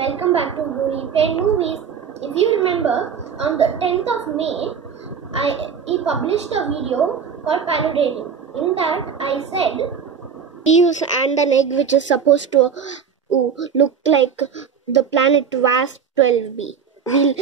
welcome back to Gooli Plane Movies. If you remember, on the 10th of May, I he published a video called Paluderium. In that, I said leaves and an egg which is supposed to look like the planet WASP 12b. We'll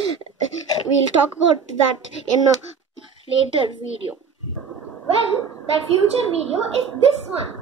we'll talk about that in a later video. Well, that future video is this one.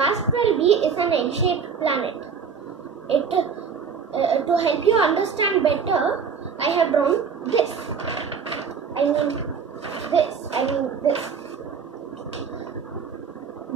WASP 12b is an egg-shaped planet. It uh, to help you understand better, I have drawn this. I mean this. I mean this.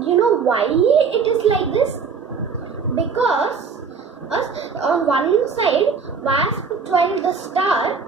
You know why it is like this? Because us on one side, WASP 12 the star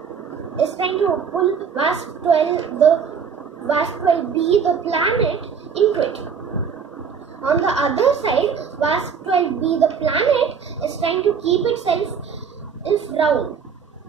is trying to pull WASP 12 the WASP 12b the planet into it. On the other side, WASP 12b, the planet, trying to keep itself if round.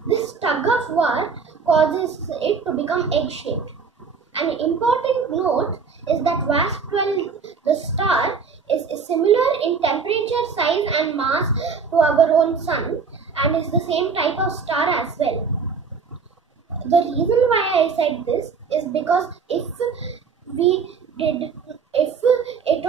This tug of war causes it to become egg shaped. An important note is that WASP 12, the star, is similar in temperature, size, and mass to our own sun and is the same type of star as well. The reason why I said this is because if we did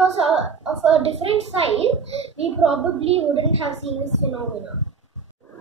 was a, of a different size, we probably wouldn't have seen this phenomenon.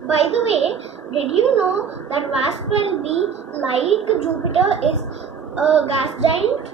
By the way, did you know that WASP 12b, like Jupiter, is a gas giant?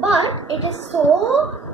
But it is so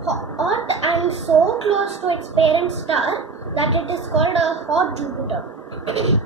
hot and so close to its parent star that it is called a hot Jupiter.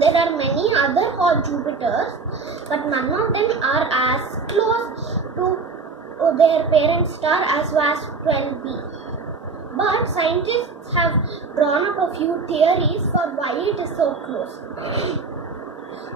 there are many other hot Jupiters, but none of them are as close to Oh, their parent star as WASP 12b. But scientists have drawn up a few theories for why it is so close.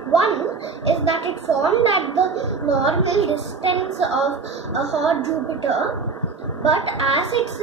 One is that it formed at the normal distance of a hot Jupiter, but as its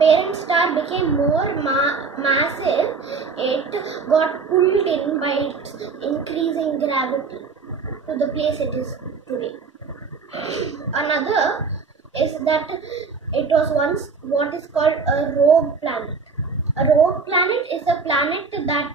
parent star became more ma- massive, it got pulled in by its increasing gravity to the place it is today. Another is that it was once what is called a rogue planet. A rogue planet is a planet that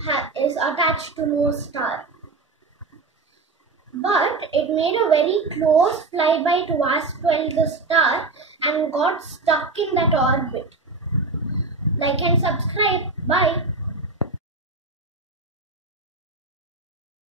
ha- is attached to no star. But it made a very close flyby to WASP 12 the star and got stuck in that orbit. Like and subscribe. Bye.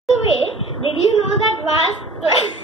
By the way, did you know that WASP 12